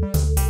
Bye.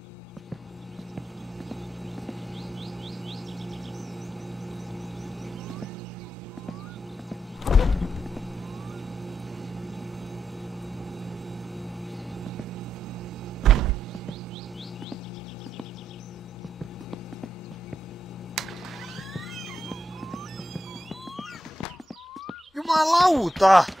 Malauta. tá?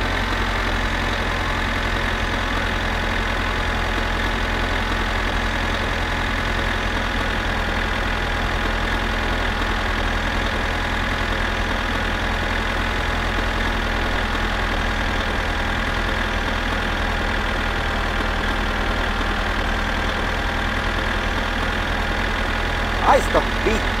Vittu.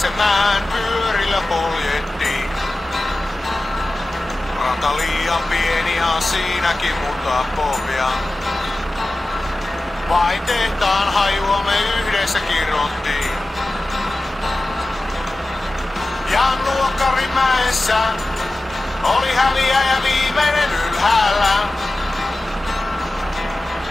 Pois pesemään pyörillä poljettiin. Ranta liian pieni ja siinäkin mutta pohja. Vain tehtaan hajua me yhdessä kirottiin. Ja Nuokkarimäessä oli häviäjä viimeinen ylhäällä.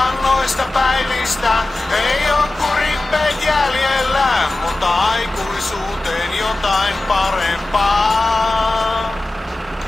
Ja noista päivistä ei oo kurippeet jäljellä, mutta aikuisuuteen jotain parempaa.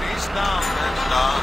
Niistä ammentaa,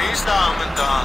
niistä ammentaa.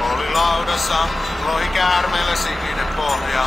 Oli laudassa, lohi käärmeellä sininen pohja.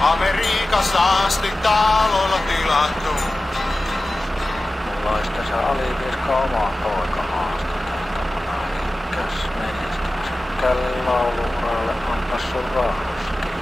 Amerikasta asti taloilla tilattu. Mulla olisi tässä Aliviska oma poika menestyksekkäälle lauluuralle anna sun rahuskin.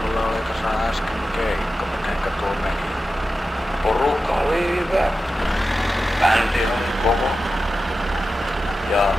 Mulla oli tässä äsken keikka, mitenkä tuo meni? porukka oli hyvä. Bändi oli kova. Ja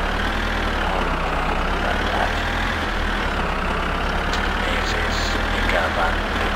Niin siis, mikä bändi?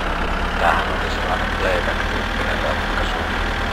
Tämähän oli sellainen playback-tyyppinen ratkaisu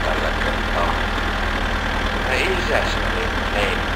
tällä kertaa. me isässä oli niin.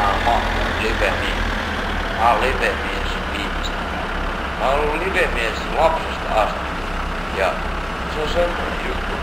Oon oon livemies. Mä oon livemies viimeistä. Mä oon ollut livemies lapsesta asti. Ja se on semmoinen juttu.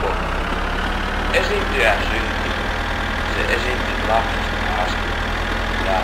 Kun esiintyjä syntyy. Se esiintyy lapsesta asti. Ja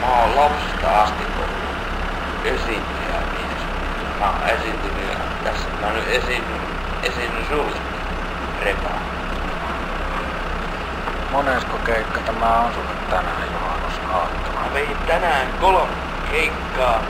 mä oon lapsesta asti ollut esiintyjä mies. Mä oon esiintynyt tässä. Mä nyt esiinnyn, esiinnyn sulle. Repa. Monesko keikka tämä on sulle tänään juhannusaattona? Mä vein tänään kolme keikkaa.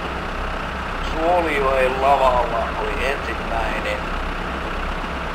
Suolijoen lavalla oli ensimmäinen.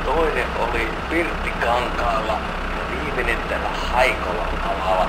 Toinen oli Pirttikankaalla ja viimeinen täällä Haikolan lavalla.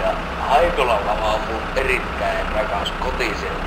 Ja Haikolan lava on mun erittäin rakas kotiseutu.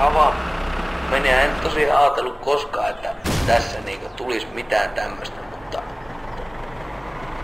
Lava menee, en tosiaan ajatellut koskaan, että tässä niinku tulisi mitään tämmöstä, mutta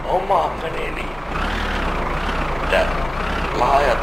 oma meni niin, että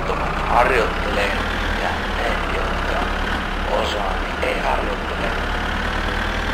laajattomat harjoittelee ja ne, jotka osaa, niin ei harjoittele.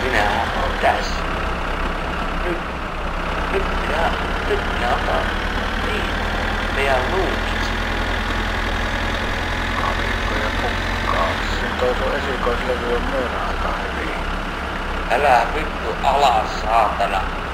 Minähän on tässä. Nyt, nyt minä, nyt minä otan niin, meidän luukis. Kavikko ja pukkaa. Siinä toi sun esikoislevy on myynyt aika hyvin. Älä vittu alas, saatana.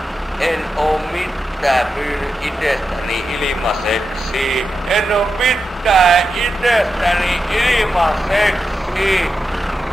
En oo mitään myynyt itsestäni ilmaiseksi. En oo mitään itsestäni ilmaiseksi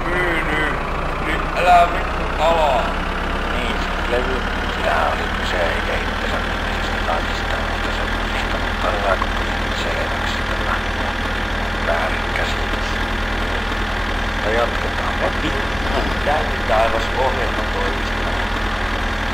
myynyt. Niin älä vittu alas. Niin, se levy, sitähän oli kyse eikä itsensä nimisestä tai mistään muuta semmoisesta, mutta hyvä kun tuli nyt selväksi tämä väärinkäsitys. Mutta jatketaan. Tää nyt taivas ohjelmatoimistoon.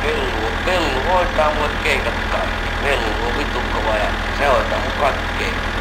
Vellu, Vellu hoitaa mulle keikat kaikki. Vellu on vittu kova ja se hoitaa mun kaikki keikat.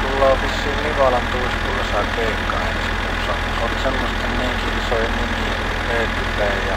Sulla on vissiin Nivalan tuiskulla saa keikkaa ensi kuussa. On semmoista niinkin isoja nimiä kuin Veetti P. ja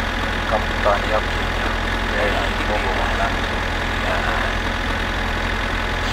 Kaptaani Jakin ja Mohulan lämmittelijä näin.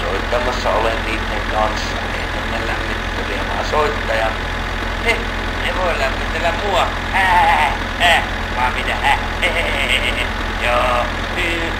Soittamassa olen niiden kanssa. En ole lämmittelijä, vaan soittaja. He, ne voi lämmitellä mua. Ää, ää, vaan mitä? Ää, Joo,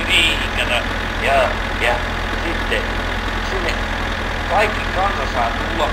niin, kato. Joo, ja sitten sinne kaikki kansa saa tulla.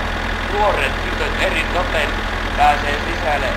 Nuoret tytöt eri toten pääsee sisälle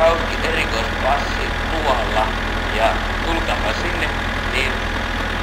rauski erikoispassi tuolla. Ja tulkapa sinne, niin...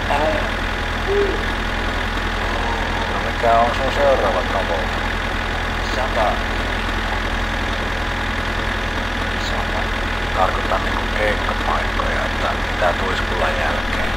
Ää, No mikä on sun seuraava tavoite? sata. Sata. Tarkoitan niinku keikkapaikkoja, että mitä tuiskulan jälkeen.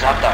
Sata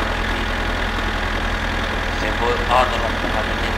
Sen voi ajatella, että mä niin.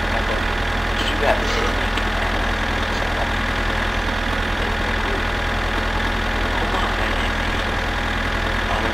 Aina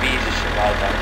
biisissä laitan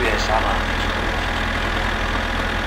yhden sanan, niin se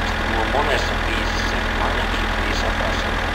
Sitten mulla on monessa biisissä ainakin yli sata sanaa.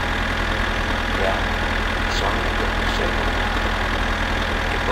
Ja se on niinku semmoinen, että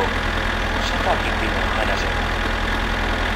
kun satakin pitää aina se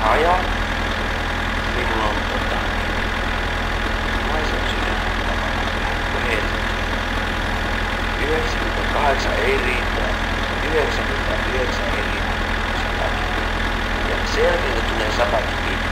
raja, minulla on tota, niin, naisen sydän kuin Helsinki. 98 ei riitä, 99 ei riitä, 100 Ja sen kun tulee 100 kiinni,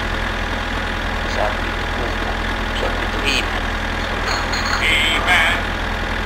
sä oot vittu kuuma, sä oot vittu viimeinen. Viime,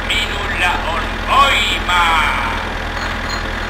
minulla on voimaa.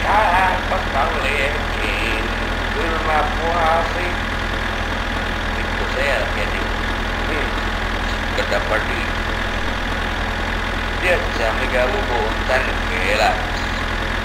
Kääpä kalliekin, kylmä puhasi. Vittu sen jälkeen niin, hmm, party. Tiedätkö mikä luku on tärkeä elämässä?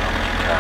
No mikä?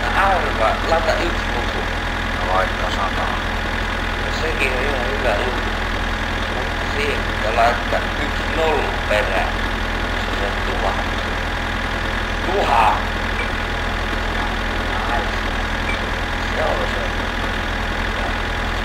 No arva, laita yksi luku. No vaikka sataa. No sekin on ihan hyvä luku. Mutta siihen pitää laittaa yksi nolla perään. Se on tuhat. Tuhat! Se.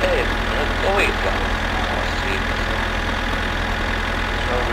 Ei, no nyt oikein. Siitä se on. Se on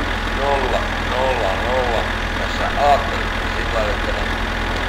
yksi nolla, nolla, nolla. Tässä ajattelit, että sit laitetaan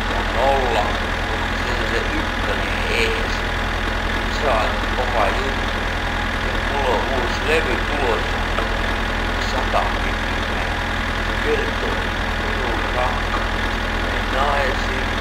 on nolla, mutta siinä se ykkönen ees. Se on aika kova juttu. Ja mulla on uusi levy tulossa. Sata kymmenen. Kertoo minun rakkaudestani naisiin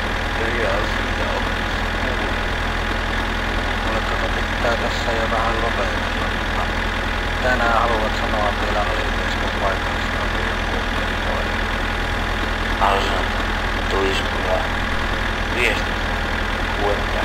ja oppisi kuulua. Mulle kato pitää tässä jo vähän lopetella, mutta tänään haluat sanoa vielä Alivieskon paikallisradioon kuuntelijoille. Haluaisin tuiskulla viesti kuetta.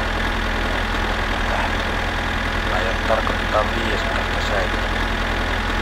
Aiot tarkoittaa 15.7.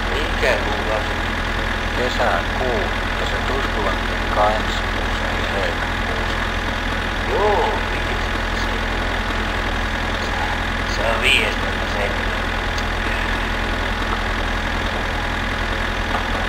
Mikä kuukausi? Kesäkuu, mutta se tuiskulan keikkaa ensi kuussa, eli heinäkuussa. Joo, Se on viidestoista seitsemän.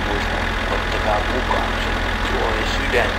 Muista, ottakaa mukaan se tuoli sydän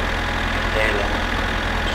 ja teillä on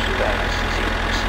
syvällässä silmässä.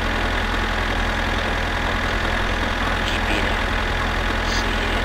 Ottakaa kipinä siihen,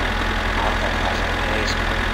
antakaa sen reiskattaa,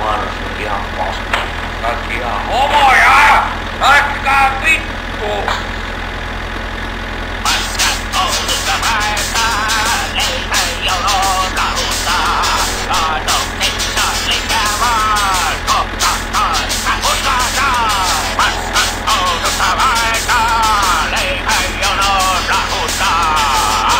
On ihan paska. Kaikki ihan homoja! Laittakaa vittu!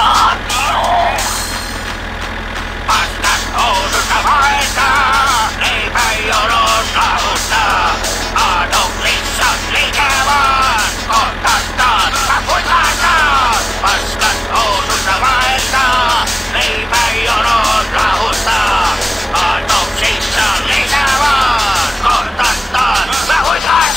God!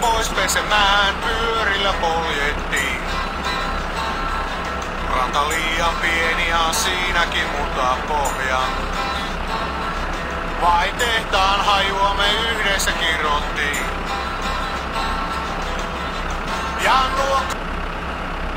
Pois pesemään pyörillä poljettiin. Ranta liian pieni on siinäkin mutta pohja. Vai tehtaan hajua me yhdessä kirottiin. Ja nuo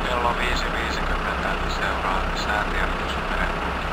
Kello 5.50 seuraa säätiedotus merenkulki.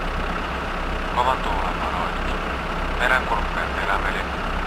Kovan tuulen varoitus. Merenkurkkeen perämeli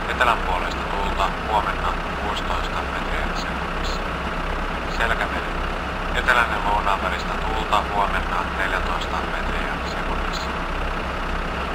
etelän puolesta tuulta huomenna 16 metriä sekunnissa. Selkämeri. Eteläinen lounaan välistä tuulta huomenna 14 metriä sekunnissa.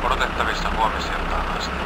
Odotettavissa huomisiltaan asti.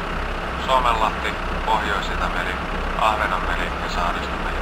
Suomenlahti, Pohjois-Itämeri, Ahvenanmeri ja Saaristomeri.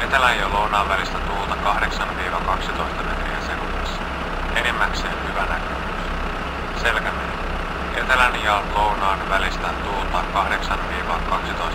Etelän ja lounaan välistä tuulta 8-12 metriä sekunnissa. Enimmäkseen hyvä näkyvyys. Selkämeri. Etelän ja lounaan välistä tuulta 8-12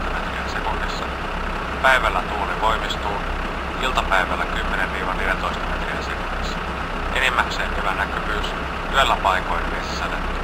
metriä. Päivällä tuuli voimistuu, iltapäivällä 10-14 metriä sekunnissa. Enimmäkseen hyvä näkyvyys, yöllä paikoin vesisadetta.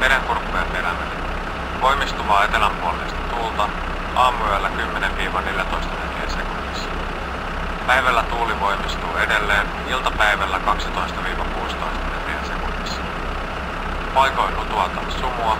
Merenkurkkujen perämeri. Voimistuvaa etelänpuoleista tuulta, aamuyöllä 10-14 metriä sekunnissa. Päivällä tuuli voimistuu edelleen, iltapäivällä 12-16 metriä sekunnissa. Paikoin nutualta sumua,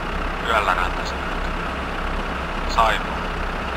yöllä räntäsellyt. Saimaa.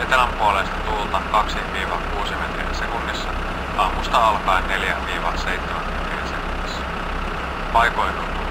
Etelän puolesta tuulta 2-6 metriä sekunnissa, aamusta alkaen 4-7 metriä sekunnissa. Paikoin nutua.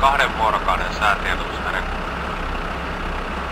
Kahden vuorokauden säätiedotus merenkulkijoille.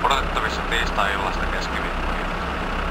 Odotettavissa tiistai-illasta keskiviikkoihin.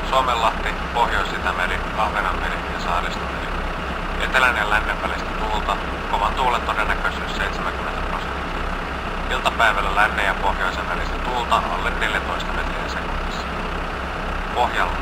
Suomenlahti, Pohjois-Itämeri, Ahvenanmeri ja Saaristomeri. Etelän ja lännen välistä tuulta, kovan tuulen todennäköisyys 70 prosenttia. Iltapäivällä lännen ja pohjoisen välistä tuulta alle 14 metriä sekunnissa. Pohjalla.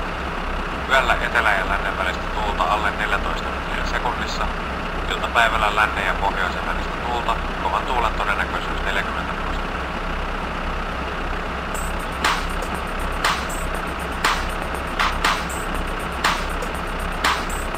Yöllä etelän ja lännen välistä tuulta alle 14 metriä sekunnissa. Iltapäivällä lännen ja pohjoisen välistä tuulta, kovan tuulen todennäköisyys 40 prosenttia.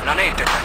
No niin.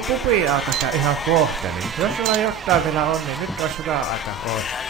Tuo pupi aukasta ihan kohta, niin jos sulla jotain vielä on, niin nyt olisi hyvä aika kohta.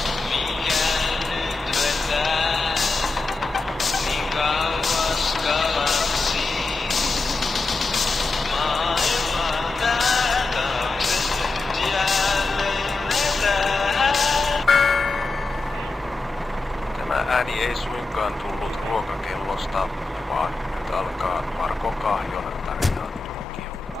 Ääni ei suinkaan tullut ruokakellosta, vaan nyt alkaa Marko Kahjon tarina tuokiota.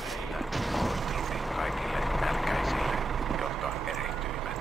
Meillä onnittelukin kaikille nälkäisille, jotka erehtyivät.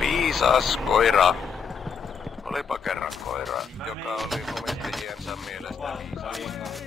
Viisas koira. Olipa kerran koira, joka oli omistajiensa mielestä viisas.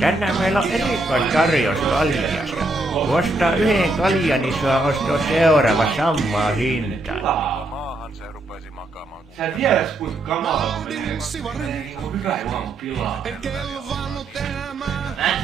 Tänään meillä on erikoistarjous kaljasta. Kun ostaa yhden kaljan, niin saa ostaa seuraava samaa hintaa. Maahan se rupesi makaamaan. Sä tiedät, kuinka kamala on menee. Menee niinku hyvä juoma pilaa. Mä en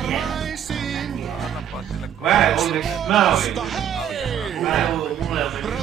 tiedä. Mä en onneksi, mä olin. Mä en ollut, mulle ei mennyt.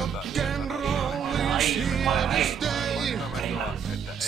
Ai, ai, ai.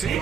Ei,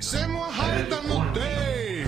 Se niin mua haitannut ei.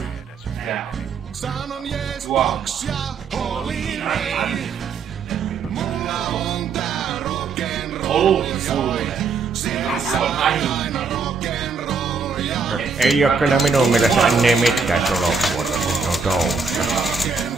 On. Sanon jees Juoma. ja oli. Mulla on tää rock'n'roll. Se on aina. Rock'n'roll Ei oo kyllä minun mielestä enää mitään tulopuolta, kun on touhussa.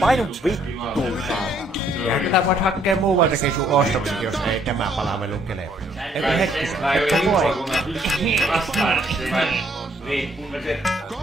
Painu vittuun Ja kyllä voit hakea muualtakin sun ostokset, jos ei tämä palvelu kelepaa. Eikö hetki, että ole voi. että. Niin, kun teen... Joo,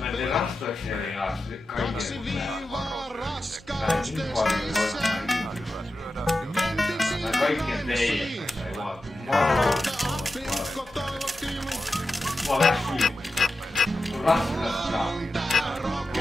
mä teen rastoikseni asti kaiken Viivaa raskas. Mä en niin paljon voi Mä kaikkien teidän kanssa ei vaan... Pilkko toivotti Mun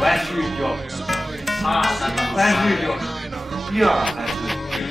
väsyy jo. Väsyy jo. Ihan väsyy.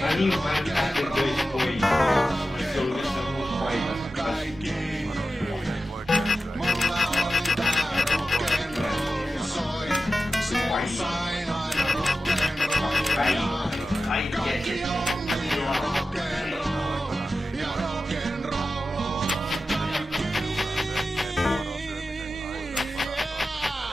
Mä niin en lähde töissä koihin. Se oli.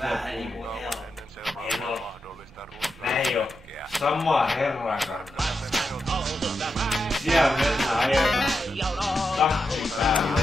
Pistää niinku En oo. Mä ei oo samaa herran kanssa. Siellä mennään ajetaan takki päälle.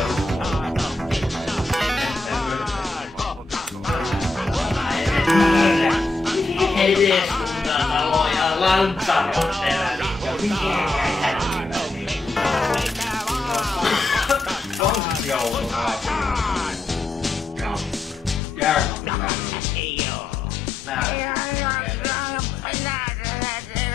Edeskuntatalo ja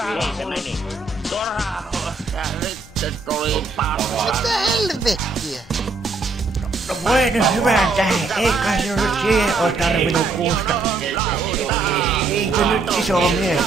Se. Mitä helvettiä? No voi nyt hyvän tähden, ei kai sinun nyt siihen ole tarvinnut kuusta. Eikö nyt iso mies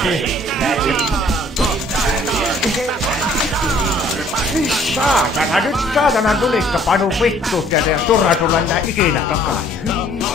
Saatana, nyt saatanan tulikka panu vittuut ja turha tulla enää ikinä takaisin.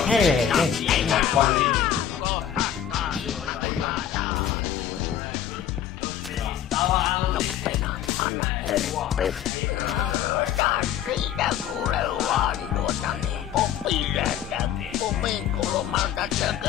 Hei, hei. Siitä not so good.